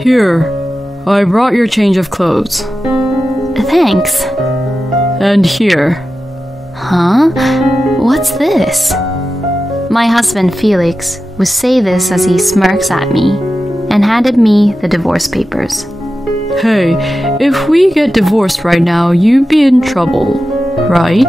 Here, I brought your change of clothes. Thanks. And here. Huh? What's this? My husband Felix would say this as he smirks at me and handed me the divorce papers. Hey, if we get divorced right now, you'd be in trouble, right?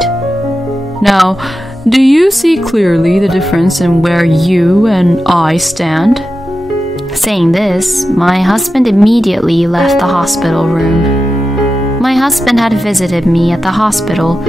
Now, do you see clearly the difference in where you and I stand? Saying this, my husband immediately left the hospital room. My husband had visited me at the hospital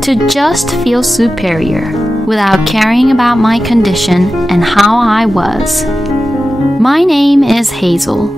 to just feel superior without caring about my condition and how I was. My name is Hazel.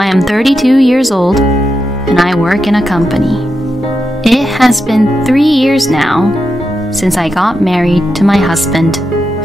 I am 32 years old and I work in a company. It has been three years now since I got married to my husband,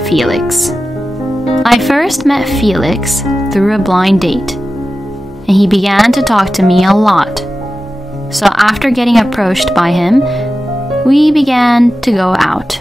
Felix. I first met Felix through a blind date, and he began to talk to me a lot. So after getting approached by him, we began to go out.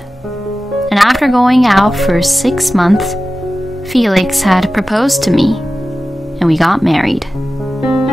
And after going out for six months, Felix had proposed to me, and we got married.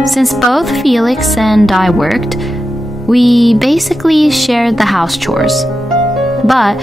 Since both Felix and I worked, we basically shared the house chores. But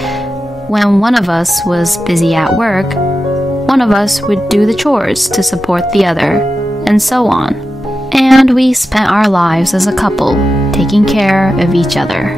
when one of us was busy at work, one of us would do the chores to support the other, and so on. And we spent our lives as a couple, taking care of each other.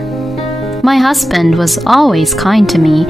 My husband was always kind to me,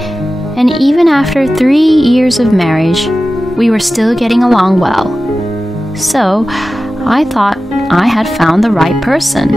and even after three years of marriage, we were still getting along well. So, I thought I had found the right person.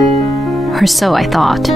Or so I thought.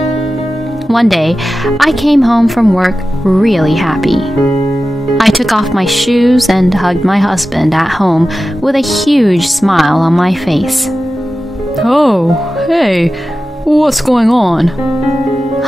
One day, I came home from work really happy. I took off my shoes and hugged my husband at home with a huge smile on my face. Oh, hey, what's going on?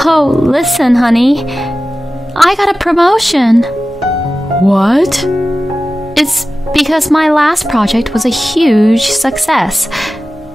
Oh, listen, honey. I got a promotion. What? It's because my last project was a huge success,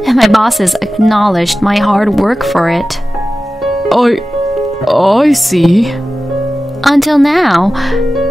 and my bosses acknowledged my hard work for it. I. I see. Until now,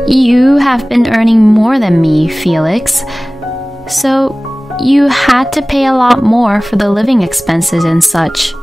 you have been earning more than me, Felix. So you had to pay a lot more for the living expenses and such.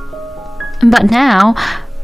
But now,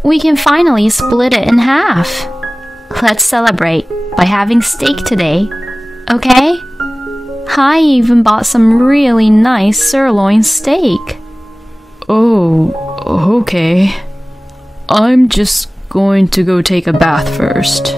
we can finally split it in half. Let's celebrate by having steak today, okay? I even bought some really nice sirloin steak. Oh, okay. I'm just going to go take a bath first.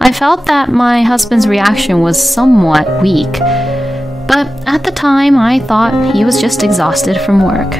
I felt that my husband's reaction was somewhat weak, but at the time I thought he was just exhausted from work.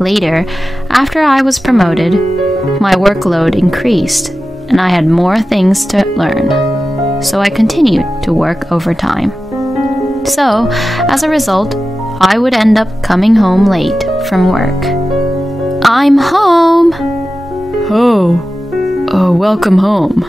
Later, after I was promoted, my workload increased and I had more things to learn, so I continued to work overtime. So, as a result, I would end up coming home late from work. I'm home! Oh, uh, welcome home.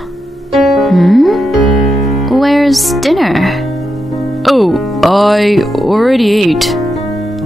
Hmm? Where's dinner? Oh, I already ate.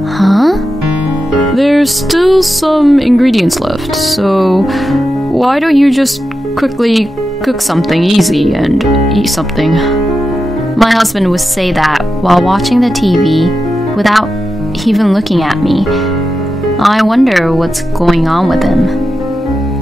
Huh? There's still some ingredients left, so why don't you just quickly cook something easy and eat something? My husband would say that while watching the TV without even looking at me. I wonder what's going on with him.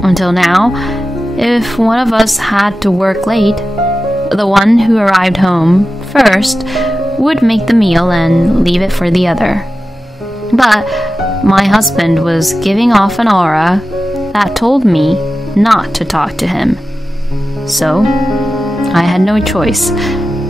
Until now, if one of us had to work late, the one who arrived home first would make the meal and leave it for the other. But my husband was giving off an aura that told me not to talk to him. So, I had no choice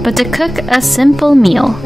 but to cook a simple meal,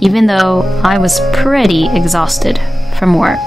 even though I was pretty exhausted from work.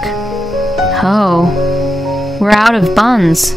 Oh, we're out of buns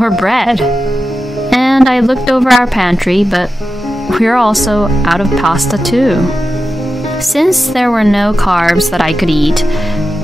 or bread. And I looked over our pantry, but we're also out of pasta too. Since there were no carbs that I could eat,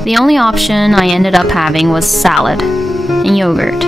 the only option I ended up having was salad and yogurt.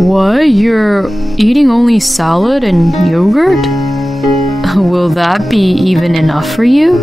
What? You're eating only salad and yogurt? Will that be even enough for you,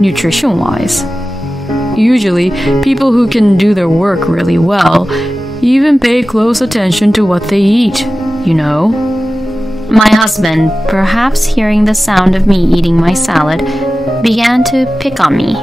nutrition wise? Usually, people who can do their work really well even pay close attention to what they eat, you know? My husband, perhaps hearing the sound of me eating my salad, began to pick on me.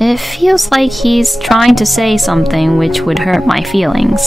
it feels like he's trying to say something which would hurt my feelings.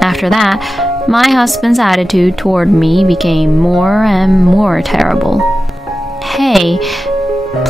After that, my husband's attitude toward me became more and more terrible. Hey,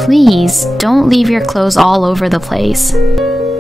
please don't leave your clothes all over the place.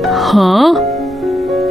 Huh?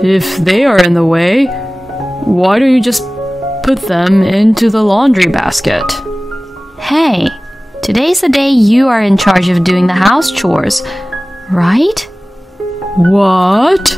If they are in the way, why don't you just put them into the laundry basket? Hey, today's the day you are in charge of doing the house chores, right? What?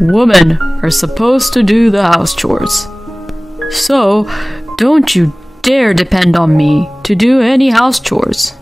Women are supposed to do the house chores. So, don't you dare depend on me to do any house chores.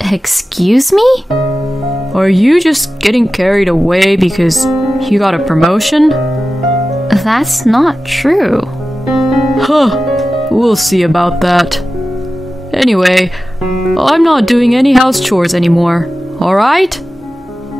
Excuse me? Are you just getting carried away because you got a promotion? That's not true. Huh, we'll see about that. Anyway, I'm not doing any house chores anymore, alright?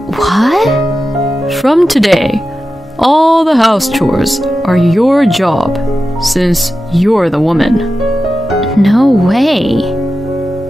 What? From today, all the house chores are your job since you're the woman. No way.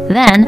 Then,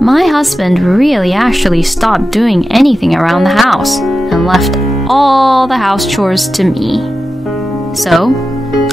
my husband really actually stopped doing anything around the house and left all the house chores to me. So,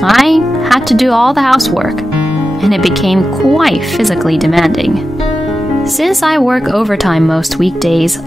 I had to do all the housework, and it became quite physically demanding. Since I work overtime most weekdays,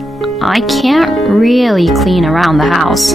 I can't really clean around the house.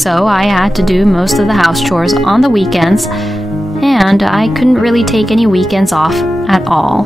So I had to do most of the house chores on the weekends, and I couldn't really take any weekends off at all.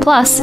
Plus,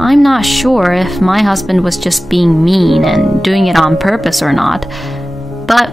I'm not sure if my husband was just being mean and doing it on purpose or not, but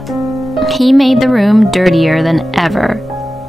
he made the room dirtier than ever,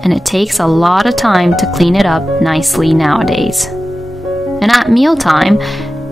and it takes a lot of time to clean it up nicely nowadays. And at mealtime,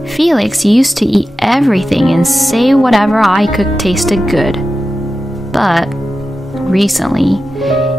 Felix used to eat everything and say whatever I cooked tasted good. But recently,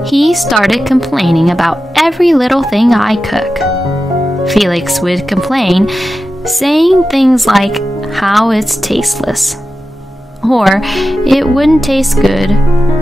he started complaining about every little thing I cook. Felix would complain, saying things like how it's tasteless, or it wouldn't taste good,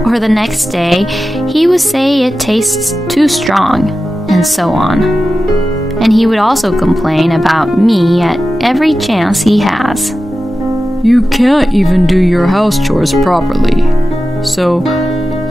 or the next day he would say it tastes too strong, and so on and he would also complain about me at every chance he has. You can't even do your house chores properly. So,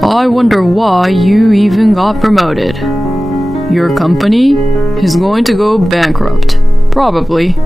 I wonder why you even got promoted. Your company is going to go bankrupt. Probably.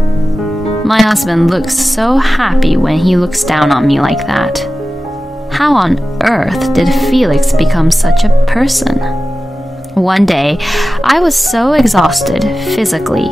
My husband looks so happy when he looks down on me like that. How on earth did Felix become such a person? One day, I was so exhausted physically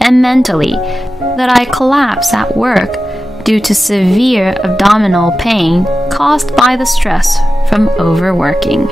and mentally that I collapsed at work due to severe abdominal pain caused by the stress from overworking.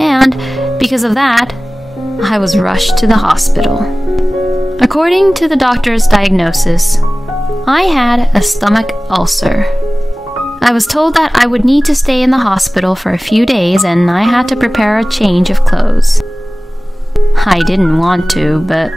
And because of that, I was rushed to the hospital. According to the doctor's diagnosis, I had a stomach ulcer I was told that I would need to stay in the hospital for a few days and I had to prepare a change of clothes. I didn't want to, but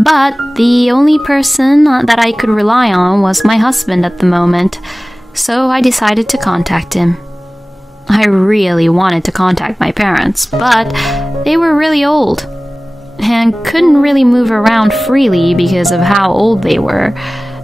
but the only person that I could rely on was my husband at the moment, so I decided to contact him. I really wanted to contact my parents, but they were really old and couldn't really move around freely because of how old they were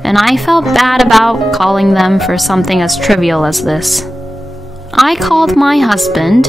and I felt bad about calling them for something as trivial as this. I called my husband,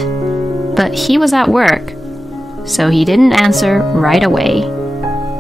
but he was at work, so he didn't answer right away.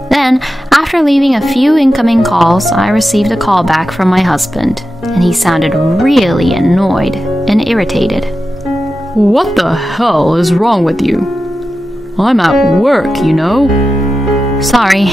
Then, after leaving a few incoming calls, I received a call back from my husband, and he sounded really annoyed and irritated. What the hell is wrong with you? I'm at work, you know. Sorry,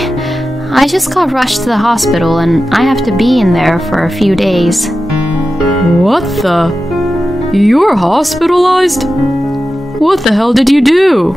I just got rushed to the hospital and I have to be in there for a few days. What the? You're hospitalized? What the hell did you do?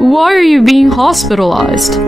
Why are you being hospitalized?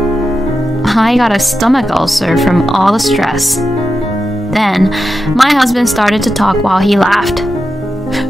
I got a stomach ulcer from all the stress. Then, my husband started to talk while he laughed.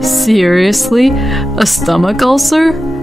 Seriously? A stomach ulcer?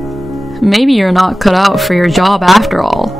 Maybe you're not cut out for your job after all.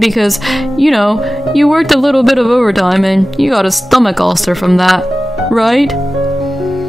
because, you know, you worked a little bit of overtime and you got a stomach ulcer from that, right?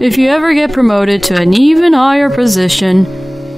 If you ever get promoted to an even higher position,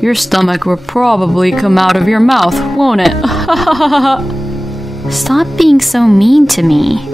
your stomach will probably come out of your mouth, won't it? Stop being so mean to me.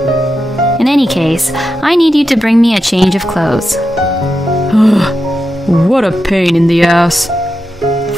In any case, I need you to bring me a change of clothes. What a pain in the ass.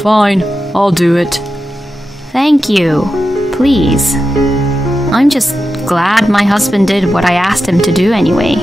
Fine, I'll do it. Thank you. Please. I'm just glad my husband did what I asked him to do anyway.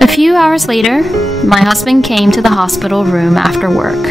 A few hours later, my husband came to the hospital room after work.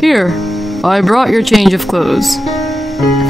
Here, I brought your change of clothes.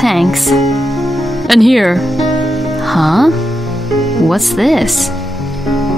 Thanks. And here. Huh? What's this?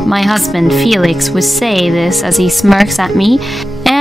My husband Felix would say this as he smirks at me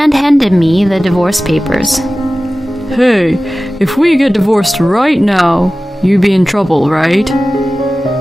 and handed me the divorce papers. Hey, if we get divorced right now, you'd be in trouble, right?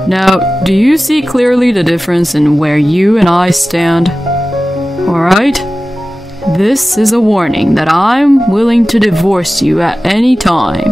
Now, do you see clearly the difference in where you and I stand? Alright? This is a warning that I'm willing to divorce you at any time.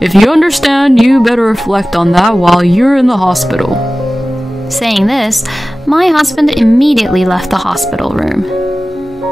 If you understand, you better reflect on that while you're in the hospital. Saying this, my husband immediately left the hospital room.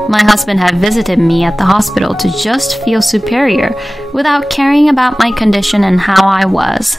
My husband had visited me at the hospital to just feel superior without caring about my condition and how I was.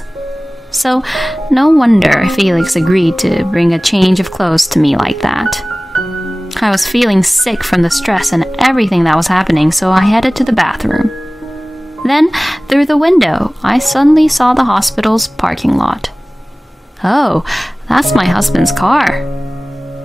So, no wonder Felix agreed to bring a change of clothes to me like that. I was feeling sick from the stress and everything that was happening, so I headed to the bathroom. Then, through the window, I suddenly saw the hospital's parking lot. Oh, that's my husband's car.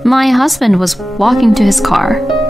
My husband was walking to his car.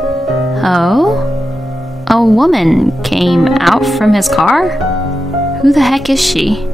Oh? A woman came out from his car? Who the heck is she?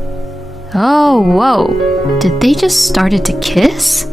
Oh, whoa. Did they just started to kiss?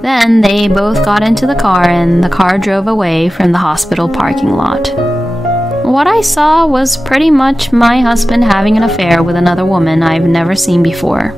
Then they both got into the car and the car drove away from the hospital parking lot. What I saw was pretty much my husband having an affair with another woman I've never seen before.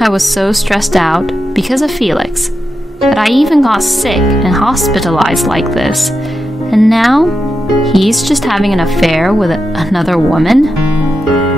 I was so stressed out because of Felix that I even got sick and hospitalized like this. And now he's just having an affair with another woman?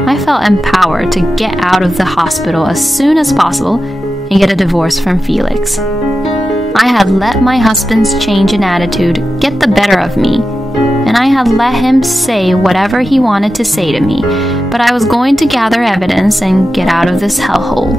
I felt empowered to get out of the hospital as soon as possible and get a divorce from Felix. I had let my husband's change in attitude get the better of me, and I had let him say whatever he wanted to say to me, but I was going to gather evidence and get out of this hellhole.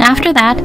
After that,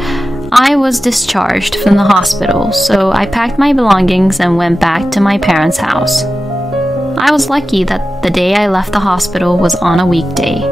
I was discharged from the hospital, so I packed my belongings and went back to my parents' house. I was lucky that the day I left the hospital was on a weekday.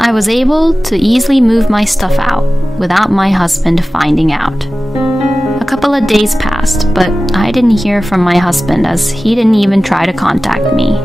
I was able to easily move my stuff out without my husband finding out. A couple of days passed, but I didn't hear from my husband as he didn't even try to contact me.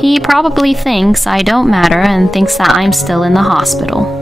He probably thinks I don't matter and thinks that I'm still in the hospital.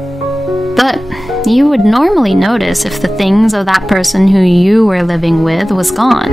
You would normally notice if the things of that person who you were living with was gone.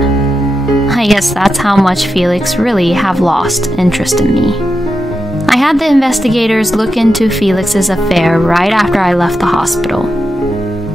I guess that's how much Felix really have lost interest in me. I had the investigators look into Felix's affair right after I left the hospital.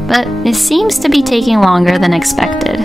But it seems to be taking longer than expected.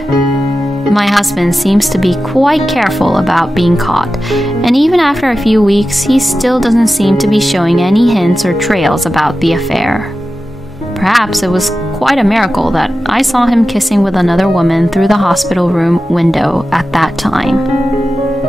My husband seems to be quite careful about being caught, and even after a few weeks, he still doesn't seem to be showing any hints or trails about the affair. Perhaps it was quite a miracle that I saw him kissing with another woman through the hospital room window at that time.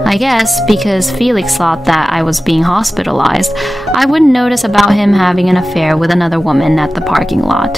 I guess because Felix thought that I was being hospitalized, I wouldn't notice about him having an affair with another woman at the parking lot.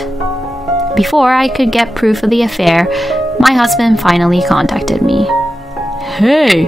Before I could get proof of the affair, my husband finally contacted me. Hey,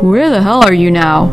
where the hell are you now?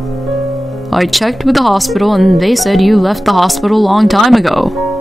I checked with the hospital and they said you left the hospital a long time ago.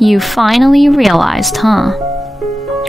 You finally realized, huh?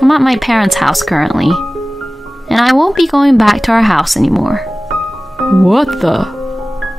I'm at my parents' house currently, and I won't be going back to our house anymore. What the?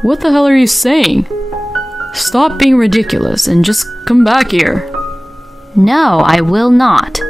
What the hell are you saying? Stop being ridiculous and just come back here. No, I will not.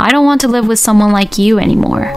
I don't want to live with someone like you anymore.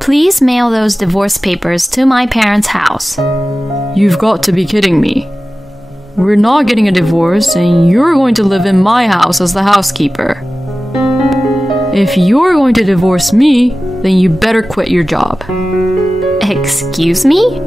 Please mail those divorce papers to my parents' house. You've got to be kidding me. We're not getting a divorce, and you're going to live in my house as the housekeeper. If you're going to divorce me, then you better quit your job. Excuse me?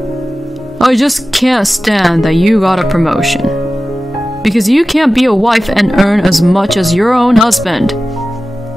I just can't stand that you got a promotion. Because you can't be a wife and earn as much as your own husband.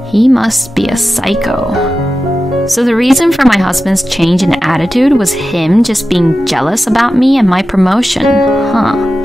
He must be a psycho. So the reason for my husband's change in attitude was him just being jealous about me and my promotion, huh?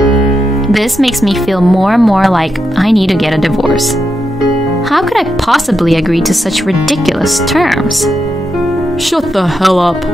This makes me feel more and more like I need to get a divorce. How could I possibly agree to such ridiculous terms? Shut the hell up.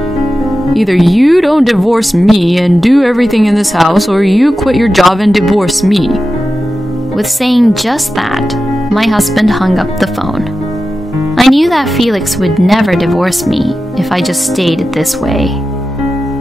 Either you don't divorce me and do everything in this house, or you quit your job and divorce me. With saying just that, my husband hung up the phone. I knew that Felix would never divorce me if I just stayed this way.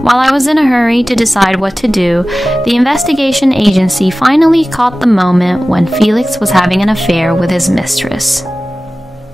While I was in a hurry to decide what to do, the investigation agency finally caught the moment when Felix was having an affair with his mistress.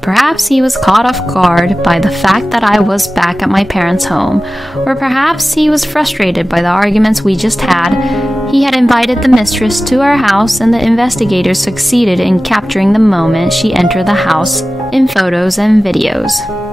Perhaps he was caught off guard by the fact that I was back at my parents' home, or perhaps he was frustrated by the arguments we just had. He had invited the mistress to our house, and the investigators succeeded in capturing the moment she entered the house in photos and videos.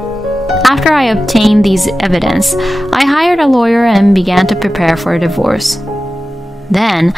After I obtained these evidence, I hired a lawyer and began to prepare for a divorce. Then,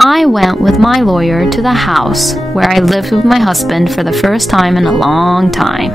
I went with my lawyer to the house where I lived with my husband for the first time in a long time.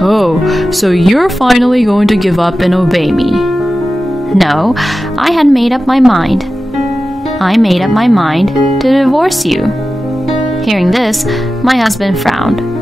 Oh, so you're finally going to give up and obey me? No, I had made up my mind. I made up my mind to divorce you. Hearing this, my husband frowned.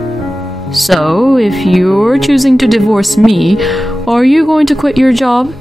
So, if you're choosing to divorce me, are you going to quit your job?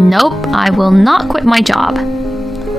Nope, I will not quit my job.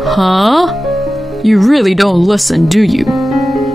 Huh? You really don't listen, do you?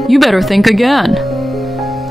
You better think again.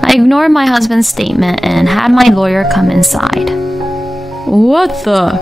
I ignored my husband's statement and had my lawyer come inside. What the?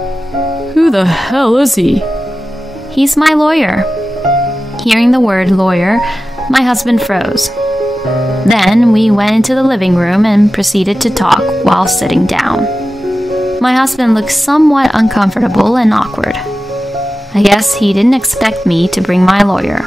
Who the hell is he? He's my lawyer. Hearing the word lawyer, my husband froze. Then we went into the living room and proceeded to talk while sitting down. My husband looked somewhat uncomfortable and awkward. I guess he didn't expect me to bring my lawyer.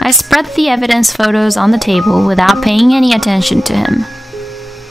I spread the evidence photos on the table without paying any attention to him.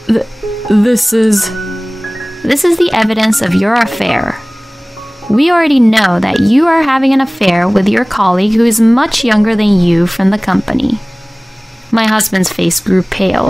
Th- this is. This is the evidence of your affair. We already know that you are having an affair with your colleague who is much younger than you from the company. My husband's face grew pale.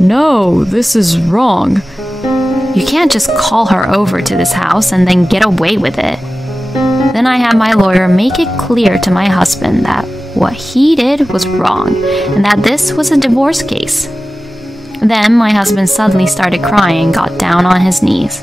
No, this is wrong. You can't just call her over to this house and then get away with it. Then I had my lawyer make it clear to my husband that what he did was wrong and that this was a divorce case. Then my husband suddenly started crying and got down on his knees.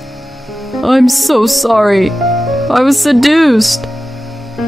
I'm so sorry. I was seduced.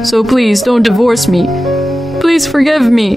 So please don't divorce me. Please forgive me.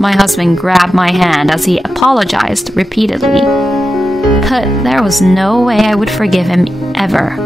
My husband grabbed my hand as he apologized repeatedly. But there was no way I would forgive him ever.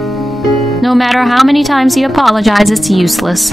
No matter how many times he apologizes, it's useless.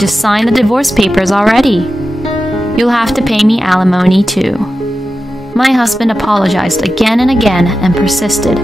Just sign the divorce papers already. You'll have to pay me alimony too. My husband apologized again and again and persisted.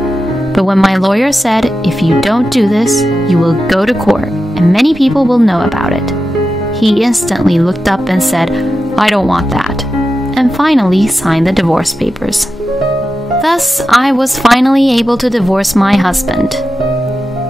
But when my lawyer said, if you don't do this, you will go to court and many people will know about it, he instantly looked up and said, I don't want that, and finally signed the divorce papers. Thus, I was finally able to divorce my husband.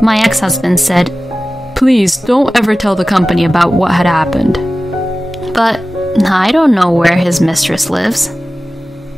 My ex husband said, Please don't ever tell the company about what had happened. But I don't know where his mistress lives.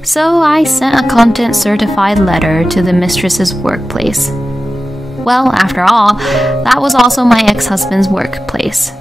So I sent a content certified letter to the mistress's workplace. Well, after all, that was also my ex husband's workplace.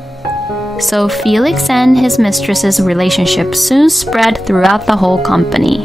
So Felix and his mistress's relationship soon spread throughout the whole company.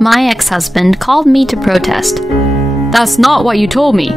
My ex husband called me to protest. That's not what you told me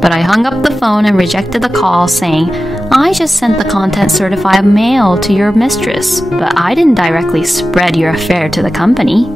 but I hung up the phone and rejected the call, saying, I just sent the content certified mail to your mistress, but I didn't directly spread your affair to the company.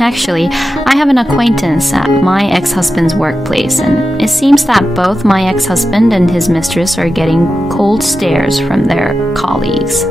Actually, I have an acquaintance at my ex husband's workplace, and it seems that both my ex husband and his mistress are getting cold stares from their colleagues.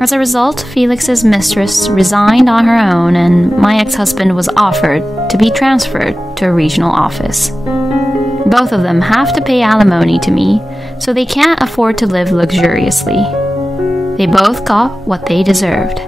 As a result, Felix's mistress resigned on her own, and my ex husband was offered to be transferred to a regional office. Both of them have to pay alimony to me, so they can't afford to live luxuriously. They both got what they deserved.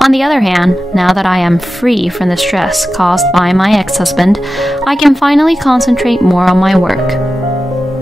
On the other hand, now that I am free from the stress caused by my ex husband, I can finally concentrate more on my work.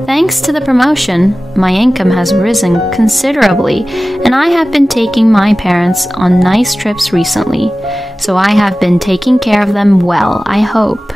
Thanks to the promotion, my income has risen considerably, and I have been taking my parents on nice trips recently, so I have been taking care of them well, I hope.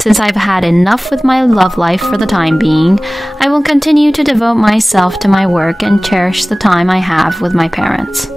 Since I've had enough with my love life for the time being, I will continue to devote myself to my work and cherish the time I have with my parents.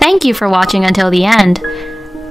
Thank you for watching until the end.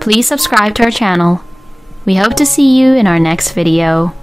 please subscribe to our channel. We hope to see you in our next video.